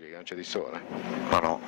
Che non c'è di sole. Ma no.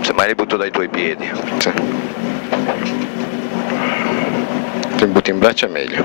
Semmai li butto dai tuoi piedi. Sì. Ti butti in braccia è meglio.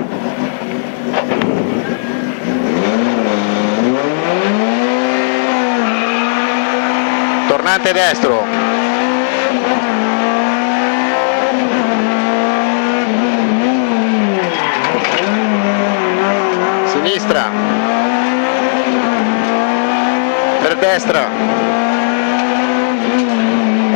Tornante destro. Sinistra. Per destra.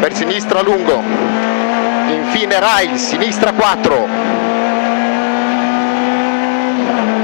Per sinistra lungo. Infine Rail, sinistra 4.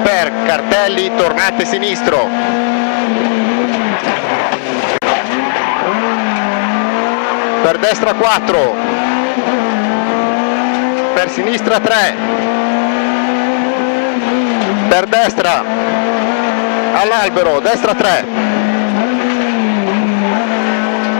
Per Cartelli, tornante sinistro. per destra 4 per sinistra 3 per destra all'albero destra 3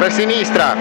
per sinistra.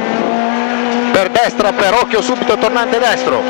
Per destra per occhio subito tornante destro.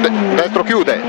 De destro chiude.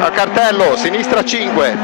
A cartello sinistra 5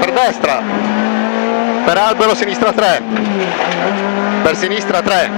per destra. Per albero sinistra 3 per sinistra 3,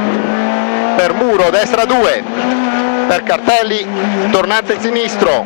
per muro destra 2, per cartelli tornante sinistro,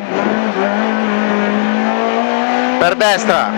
per destra,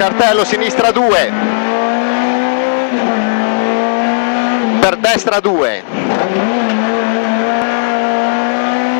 cartello sinistra 2, per destra 2,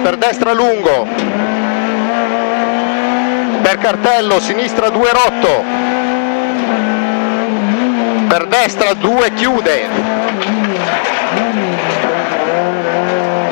per destra lungo, per cartello sinistra 2 rotto. Per destra 2 chiude.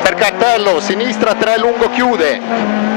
Per cartello sinistra 3 lungo chiude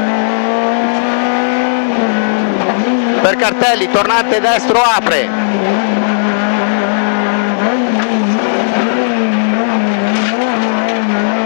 per cartelli tornante destro apre.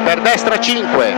Per destra 5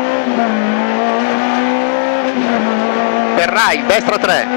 per Rai, destra 3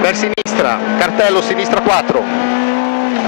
per sinistra, cartello sinistra 4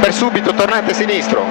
per subito tornante sinistro.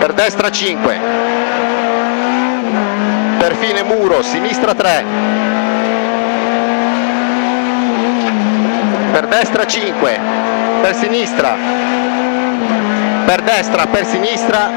Per destra 5 per fine muro, sinistra 3 per destra 5 per sinistra. Per destra, per sinistra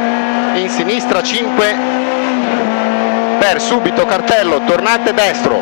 in sinistra 5 per subito cartello tornante destro.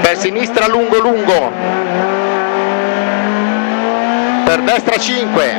Per sinistra lungo lungo destra 5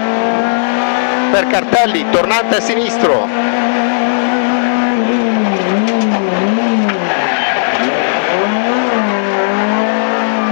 per cartelli tornante a sinistro.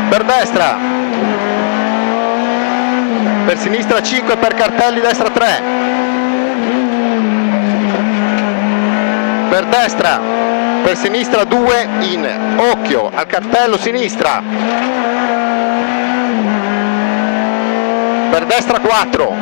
Per destra. Per sinistra 5 per cartelli destra 3 per destra. Per sinistra 2 in occhio al cartello sinistra per destra 4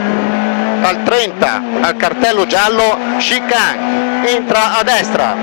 al 30 al cartello giallo chicane entra a destra.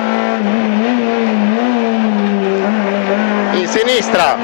In sinistra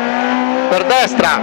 per destra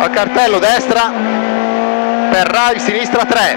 al cartello destra per Rai sinistra 3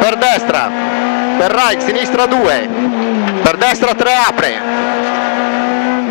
per destra per Rai sinistra 2 per destra 3 apre.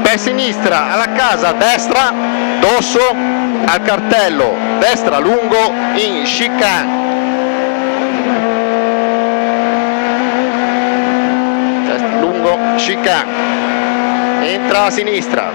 Per sinistra alla casa destra dosso al cartello destra lungo in chicane. Destra lungo chicane. Entra a sinistra.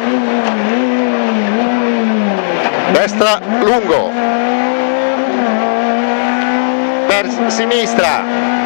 Destra lungo. Per sinistra.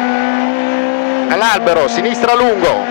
All'albero, sinistra lungo,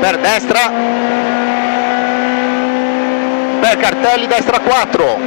per destra, per cartelli destra 4,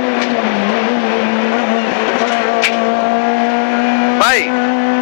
vai,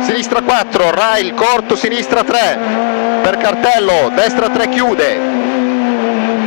sinistra 4, rail corto, sinistra 3, per cartello destra 3 chiude,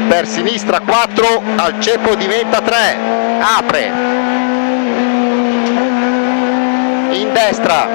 per sinistra 4, al ceppo diventa 3, apre, in destra.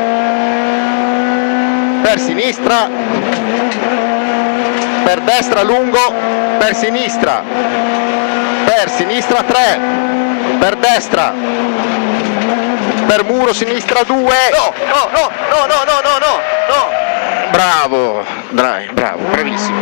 Per sinistra. Per destra lungo. Per sinistra per sinistra 3 per destra, per muro sinistra 2. No, no, no, no, no, no, no, no, no. Bravo, dai, bravo, bravissimo.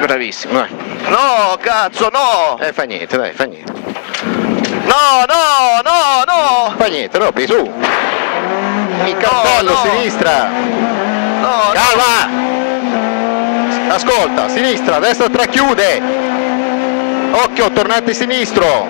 Bravissimo, dai. No, cazzo, no. Eh, fa niente, dai, fa niente. No, no, no, no. Fa niente, Robby, su. Il cartello, no. sinistra. No, Calma! Ascolta, sinistra, destra 3 chiude. Occhio, tornante sinistro.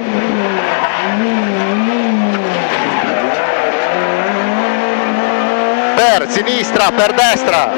Per sinistra, per destra.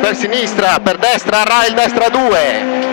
Per sinistra, per destra, rail destra 2.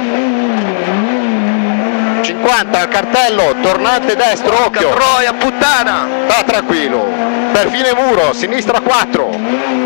50 al cartello, tornante destro, Porca occhio. troia, puttana. Sta tranquillo. Per fine muro, sinistra 4.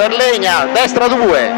Per legna, destra 2.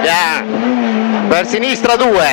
Via. Per sinistra 2.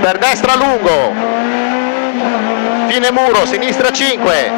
Per destra lungo. Fine muro, sinistra 5.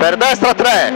Per destra 3.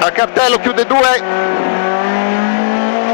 Al cartello chiude 2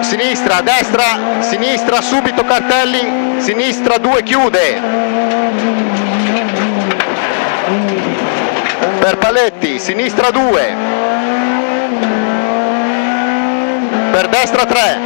sinistra, destra, sinistra, subito cartelli, sinistra 2 chiude. Per paletti, sinistra 2. Per destra 3.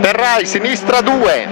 Per Rai, sinistra 2.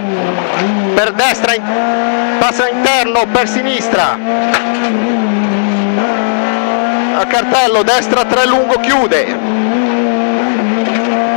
Per destra, in- passa interno, per sinistra. Al cartello, destra 3 lungo chiude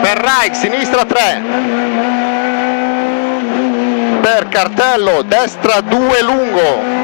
per Reich, sinistra 3 per cartello, destra 2 lungo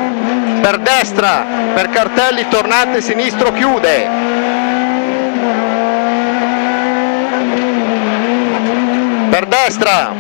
per destra, per cartelli tornante sinistro chiude. Per destra.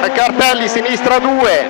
Per cartelli sinistra 2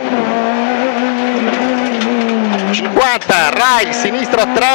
50 Rai sinistra 3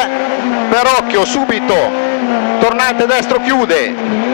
per occhio subito. Tornante destro chiude